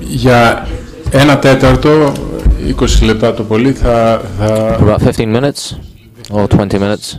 Για ένα τέταρτο, 20 λεπτά το πολύ, θα... θα... About 15 minutes or 20 minutes.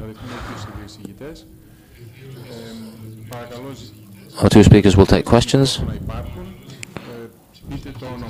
Our two speakers will take questions.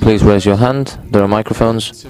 Please raise your hand. There are microphones.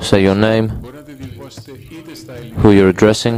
Say your name, who you're addressing.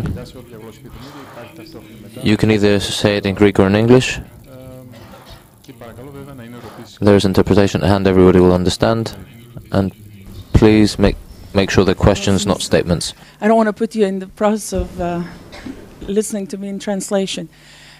You can either say it in Greek or in English. There is interpretation at hand, everybody will understand. And please make, make sure they're questions, not statements. I don't want to put you in the process of uh, listening to me in translation.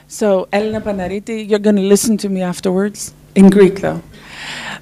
So, Elena Panariti, you're going to listen to me afterwards, in Greek though.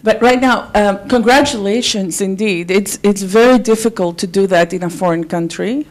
But right now, um, congratulations indeed. It's, it's very difficult to do that in a foreign country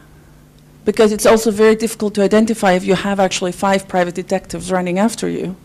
because it's also very difficult to identify if you have actually five private detectives running after you.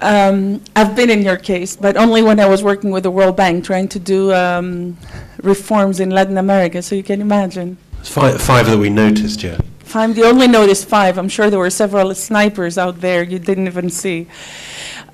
Um, I've been in your case, but only when I was working with the World Bank trying to do um, reforms in Latin America, so you can imagine. Five, five that we noticed, yeah. Five, you only noticed five. I'm sure there were several snipers out there you didn't even see.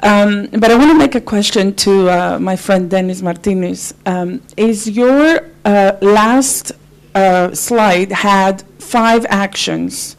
Um, but I want to make a question to uh, my friend Dennis Martinez. Um, is your uh, last uh, slide had five actions,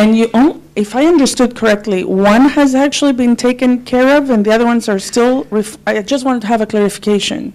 and you, if I understood correctly, one has actually been taken care of, and the other ones are still. I just wanted to have a clarification.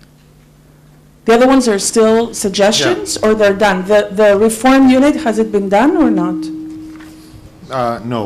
The other ones are still suggestions, or they're done. The the reform unit has it been done or not? Uh, no.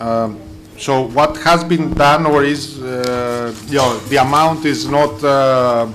Um, so what has been done or is, uh, you know, the amount is not uh,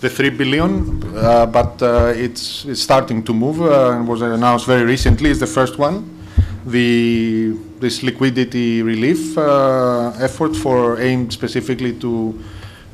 the 3 billion, uh, but uh, it's, it's starting to move uh, and was announced very recently is the first one. The, this liquidity relief uh, effort for aimed specifically to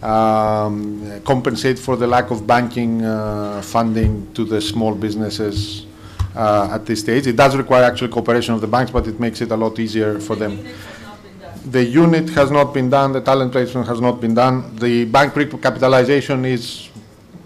um, compensate for the lack of banking uh, funding to the small businesses uh, at this stage. It does require actual cooperation of the banks, but it makes it a lot easier for them. The unit has not been done, the talent placement has not been done. The bank recapitalization is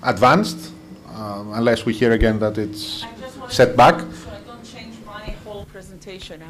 advanced, uh, unless we hear again that it's set back. So I don't change my whole presentation.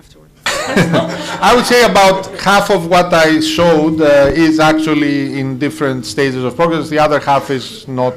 I would say about half of what I showed uh, is actually in different stages of progress. The other half is not,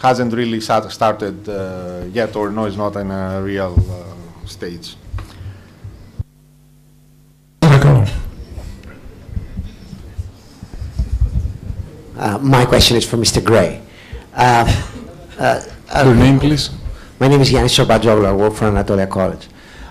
hasn't really started uh, yet, or no, is not in a real uh, stage. Uh, my question is for Mr. Gray. Uh, uh, Your name, please. My name is Yanis Sobajoglou. I work for Anatolia College.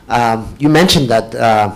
Um, you mentioned that uh,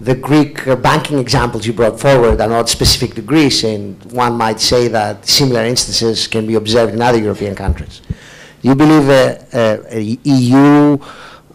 the Greek banking examples you brought forward are not specific to Greece, and one might say that similar instances can be observed in other European countries. Do you believe a, a, a EU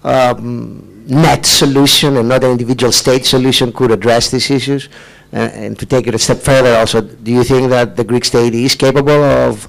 um, net solution and not an individual state solution could address these issues? Uh, and to take it a step further, also, do you think that the Greek state is capable of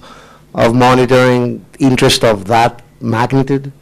of monitoring interest of that magnitude?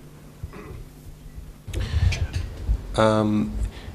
Um,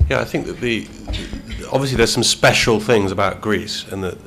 yeah, I think that the obviously there's some special things about Greece, and that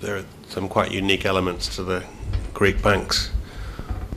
there are some quite unique elements to the Greek banks.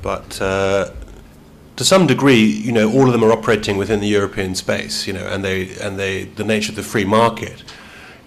But uh, to some degree, you know, all of them are operating within the European space, you know, and they and they the nature of the free market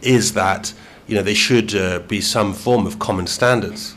is that you know they should uh, be some form of common standards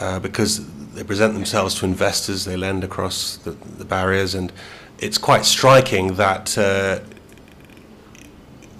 uh, because they present themselves to investors, they lend across the, the barriers, and it's quite striking that, uh,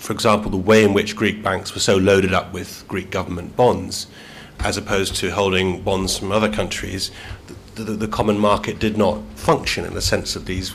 for example, the way in which Greek banks were so loaded up with Greek government bonds, as opposed to holding bonds from other countries, the, the, the common market did not function in the sense that these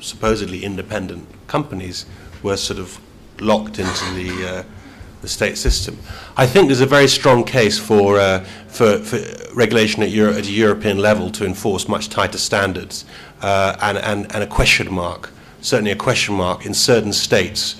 supposedly independent companies were sort of locked into the uh, the state system. I think there's a very strong case for, uh, for, for regulation at, Euro- at a European level to enforce much tighter standards uh, and, and, and a question mark, certainly a question mark in certain states.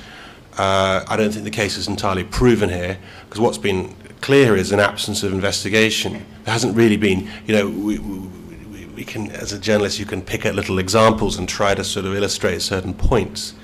Uh, I don't think the case is entirely proven here because what's been clear is an absence of investigation. There hasn't really been, you know, we, we, we can, as a journalist, you can pick at little examples and try to sort of illustrate certain points,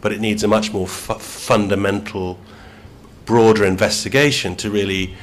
but it needs a much more fu- fundamental broader investigation to really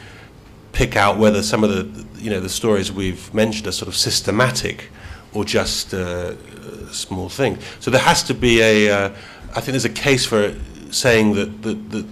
pick out whether some of the you know the stories we've mentioned are sort of systematic or just uh, small thing. So there has to be a uh, I think there's a case for saying that the the,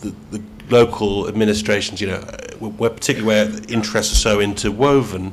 the, the local administrations you know where particularly where interests are so interwoven,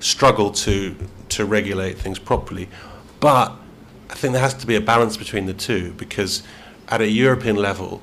struggle to to regulate things properly. But I think there has to be a balance between the two because at a European level,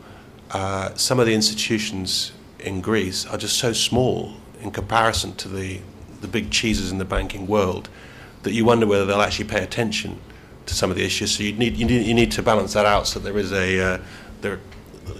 uh, some of the institutions in Greece are just so small in comparison to the, the big cheeses in the banking world that you wonder whether they'll actually pay attention to some of the issues. So you need, you need, you need to balance that out so there is a, uh, there,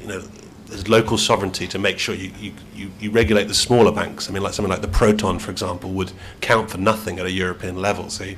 you know, there's local sovereignty to make sure you, you, you, you regulate the smaller banks. I mean, like something like the Proton, for example, would count for nothing at a European level. So you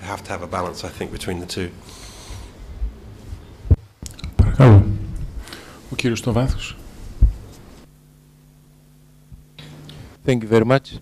have to have a balance, I think, between the two. Παρακαλώ. Ο κύριος στο βάθος. Thank you very much.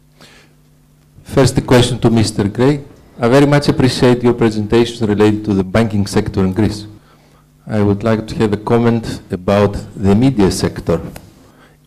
First, the question to Mr. Gray. I very much appreciate your presentation related to the banking sector in Greece. I would like to have a comment about the media sector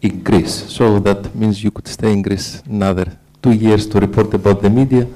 in Greece. So that means you could stay in Greece another two years to report about the media,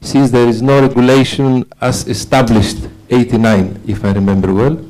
since there is no regulation as established 89, if I remember well.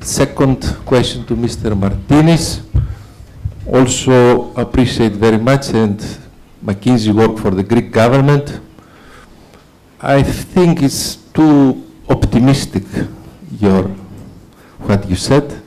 Second question to Mr. Martinez also appreciate very much and McKinsey work for the Greek government. I think it's too optimistic your what you said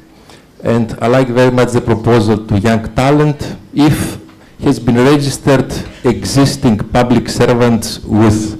and I like very much the proposal to young talent if has been registered existing public servants with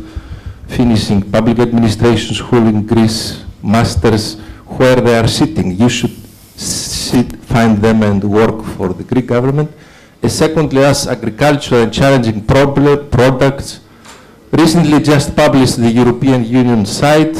finishing public administration school in Greece, masters, where they are sitting. You should sit, find them and work for the Greek government. And secondly, as agriculture and challenging problem, products, recently just published the European Union site,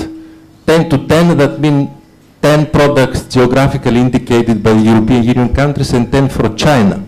10 to 10, that means 10 products geographically indicated by the European Union countries and 10 for China.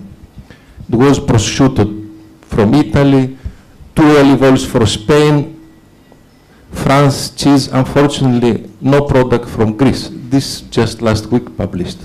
It was prosciutto from Italy, two olive oils for Spain, France cheese, unfortunately, no product from Greece. This just last week published.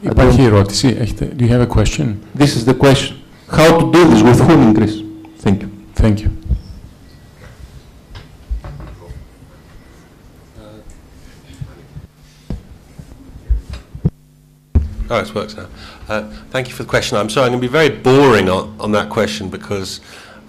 Υπάρχει ερώτηση. Έχετε, do you have a question? This is the question. How to do this with whom in Greece? It works now. Uh, thank you for the question. I'm sorry, I'm going to be very boring on, on that question because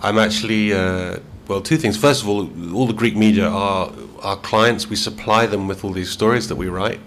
I'm actually, uh, well, two things. First of all, all the Greek media are our clients. We supply them with all these stories that we write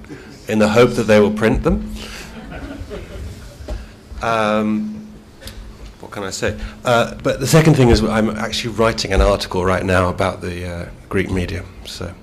in the hope that they will print them. Um, what can I say? Uh, but the second thing is I'm actually writing an article right now about the uh, Greek media. So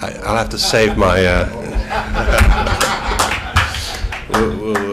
I, I'll have to save my.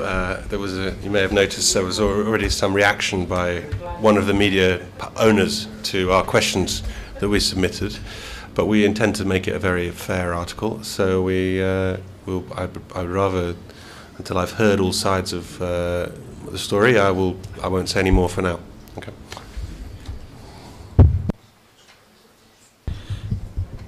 Uh, there was a, you may have noticed there was already some reaction by one of the media owners to our questions that we submitted, but we intend to make it a very fair article. So we uh, will. I, I would rather, until I've heard all sides of uh, the story, I will. I won't say any more for now. Okay.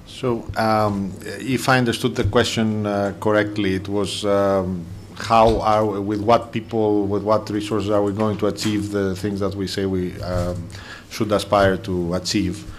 So, um, if I understood the question uh, correctly, it was um, how are we, with what people, with what resources are we going to achieve the things that we say we um, should aspire to achieve?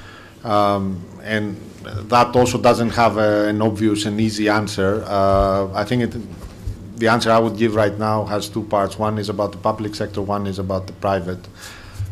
Um, and that also doesn't have a, an obvious and easy answer. Uh, I think it, the answer I would give right now has two parts. One is about the public sector, one is about the private.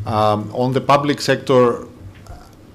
Um, on the public sector,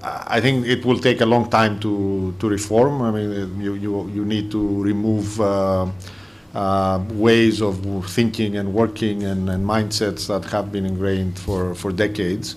I think it will take a long time to, to reform. I mean, you, you, you need to remove uh, uh, ways of thinking and working and, and, mindsets that have been ingrained for, for decades.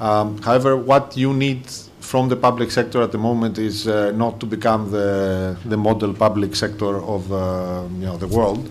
Um, however, what you need from the public sector at the moment is uh, not to become the, the model public sector of uh, you know, the world,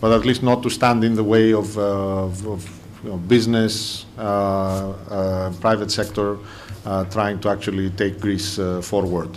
but at least not to stand in the way of, uh, of, of you know, business, uh, uh, private sector trying to actually take Greece forward.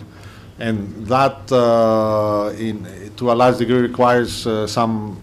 And that, in, to a large degree, requires some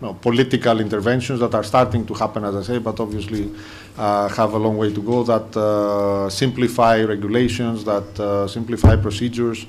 you know, political interventions that are starting to happen, as I say, but obviously uh, have a long way to go that uh, simplify regulations, that uh, simplify procedures,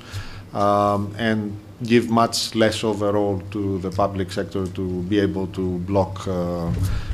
um, and give much less role to the public sector to be able to block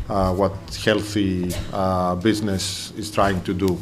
what healthy business is trying to do.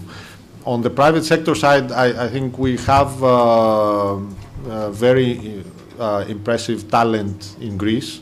On the private sector side, I, I think we have very impressive talent in Greece.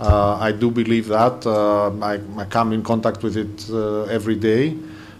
Uh, I do believe that. Uh, I, I, come in contact with it uh, every day.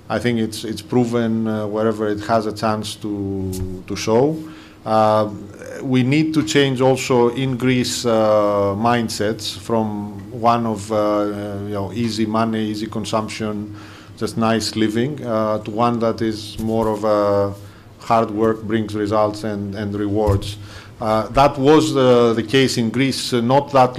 I think it's, it's proven uh, wherever it has a chance to, to show. Uh, we need to change also in Greece uh, mindsets from one of you know, easy money, easy consumption, just nice living, to one that is more of a hard work brings results and, and rewards. Uh, that was uh, the case in Greece uh, not that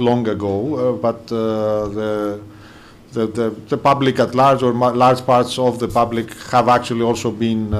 long ago, but the, the, the, the, public at large or large parts of the public have actually also been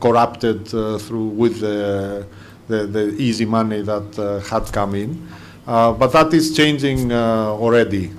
corrupted through with the, the, the, easy money that had come in. but that is changing already.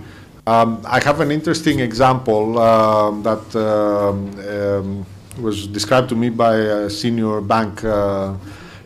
Um, I have an interesting example um, that um, um, was described to me by a senior bank uh,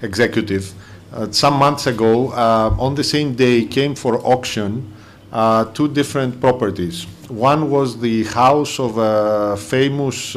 executive uh, some months ago, uh, on the same day, came for auction uh, two different properties. One was the house of a famous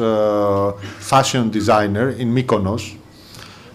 fashion designer in Mykonos,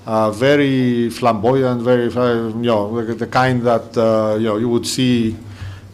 uh, very flamboyant, very uh, you know the kind that uh, you know you would see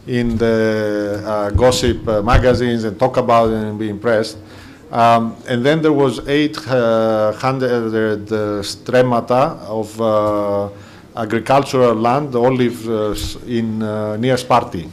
in the gossip magazines and talk about and be impressed. Um, and then there was 800 stremata of agricultural land, olive uh, in uh, near Sparti.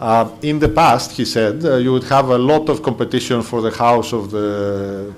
Uh, in the past, he said, you would have a lot of competition for the house of the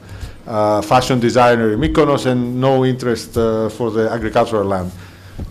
fashion designer in Mykonos and no interest for the agricultural land.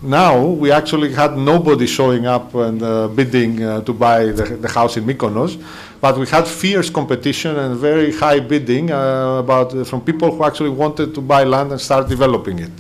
Now we actually had nobody showing up and uh, bidding uh, to buy the, the, house in Mykonos, but we had fierce competition and very high bidding uh, about from people who actually wanted to buy land and start developing it.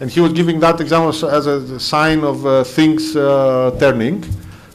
And he was giving that example as a sign of uh, things uh, turning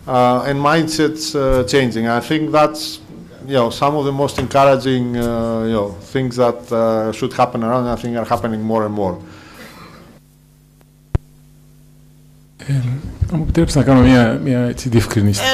uh, and mindsets uh, changing. I think that's you know some of the most encouraging uh, you know things that uh, should happen around. I think are happening more and more.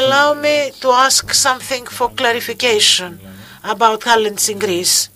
Allow me to ask something for clarification about talents in Greece.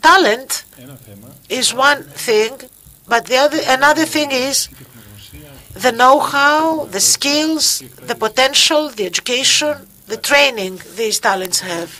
Talent is one thing but the other, another thing is the know-how, the skills, the potential, the education, the training these talents have.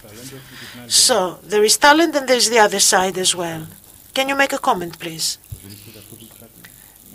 So there is talent and there's the other side as well. Can you make a comment, please?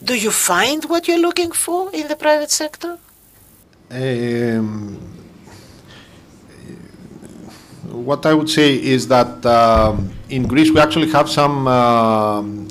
Do you find what you're looking for in the private sector? Um, what I would say is that um, in Greece we actually have some um,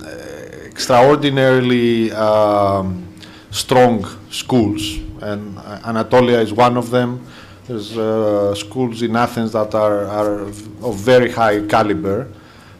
extraordinarily um, strong schools, and Anatolia is one of them. There's uh, schools in Athens that are, are of very high caliber.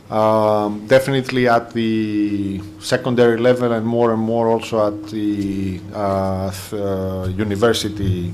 Um, definitely at the secondary level and more and more also at the uh, uh, university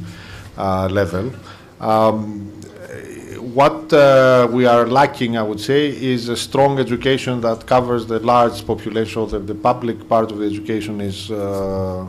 uh, level. Um, what uh, we are lacking, I would say, is a strong education that covers the large population. That the public part of the education is uh,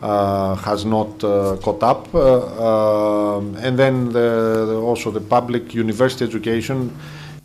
uh, has not uh, caught up, uh, um, and then the, the also the public university education.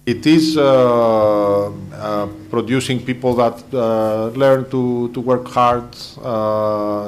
It is uh, producing people that learn to, to work hard,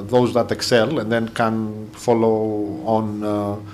those that excel, and then can follow on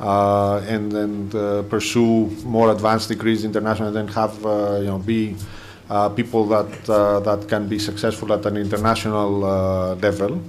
and and uh, pursue more advanced degrees internationally, and have uh, you know be people that that can be successful at an international level.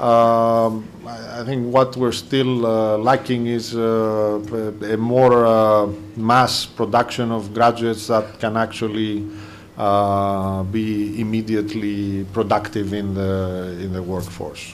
Um, I think what we're still uh, lacking is uh, a more uh, mass production of graduates that can actually be immediately productive in the in the workforce.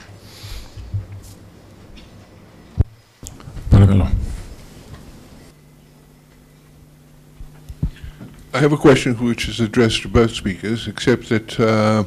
I have a question which is addressed to both speakers, except that, uh,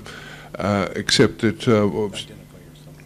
uh, except that, uh,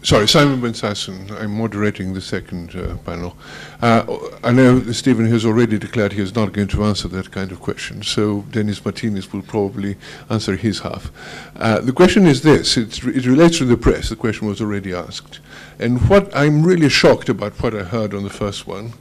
sorry, Simon Ben Sasson, I'm moderating the second uh, panel. Uh, I know Stephen has already declared he is not going to answer that kind of question, so Dennis Martinez will probably answer his half. The question is this, it relates to the press, the question was already asked. And what I'm really shocked about what I heard on the first one,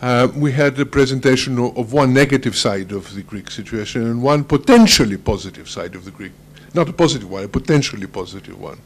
uh, we had a presentation of, of, one negative side of the Greek situation and one potentially positive side of the Greek not a positive one, a potentially positive one.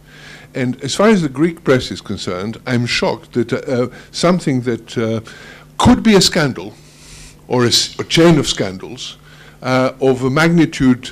And as far as the Greek press is concerned, I'm shocked that uh, something that uh, could be a scandal or a, chain of scandals uh, of a magnitude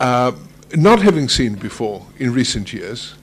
uh, not having seen before in recent years,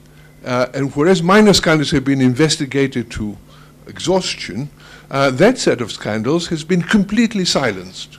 uh, and whereas minor scandals have been investigated to exhaustion, uh, that set of scandals has been completely silenced.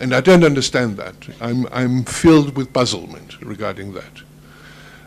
And I don't understand that. I'm, I'm filled with puzzlement regarding that.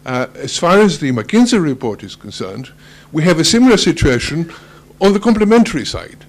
Uh, as far as the McKinsey report is concerned, we have a similar situation on the complementary side.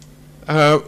Uh,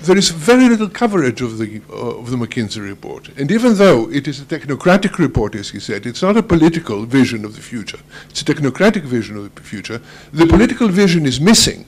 there is very little coverage of the, uh, of the McKinsey report. And even though it is a technocratic report, as he said, it's not a political vision of the future. It's a technocratic vision of the future. The political vision is missing.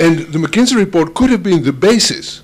And the McKinsey report could have been the basis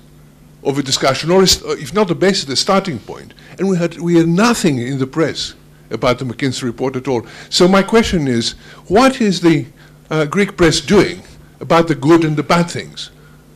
of a discussion, or if not the basis, the starting point. And we had, we had nothing in the press about the McKinsey report at all. So my question is, what is the uh, Greek press doing about the good and the bad things?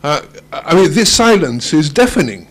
Uh, I mean, this silence is deafening.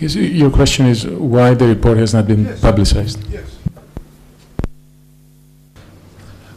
Yes, your question is why the report has not been yes. publicized. Yes.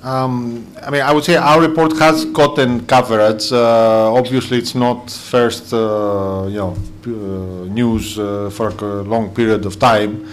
Um, I mean, I would say our report has gotten coverage. Uh, obviously, it's not first, uh, you know, uh, news uh, for a long period of time.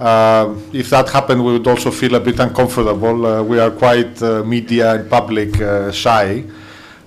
Uh, if that happened, we would also feel a bit uncomfortable. Uh, we are quite uh, media and public uh, shy.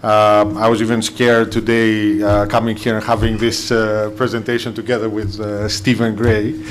Um, I was even scared today uh, coming here and having this presentation together with Stephen Gray.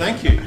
Thank you.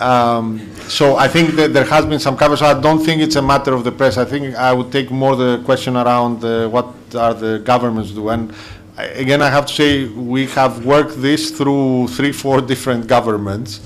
um, so I think that there has been some coverage. I don't think it's a matter of the press. I think I would take more the question around what are the governments doing again, I have to say we have worked this through three, four different governments.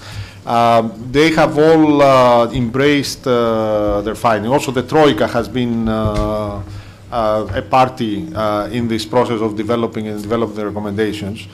Um, they have all uh, embraced uh, their finding. Also, the Troika has been uh, uh a party uh, in this process of developing and developing the recommendations.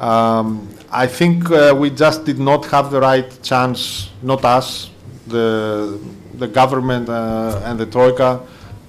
Um, I think uh, we just did not have the right chance, not us, the, the government and the Troika,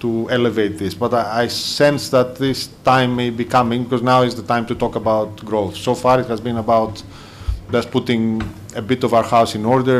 to elevate this. But I, I, sense that this time may be coming because now is the time to talk about growth. So far, it has been about just putting a bit of our house in order,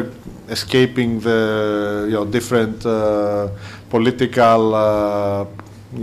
escaping the you know different uh, political uh,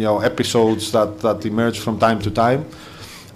you know episodes that that emerge from time to time.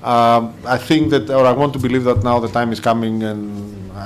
Um, I think that, or I want to believe that now the time is coming, and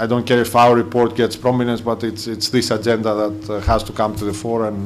I don't care if our report gets prominence, but it's it's this agenda that uh, has to come to the fore, and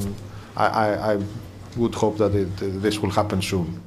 I, I, I would hope that it, this will happen soon.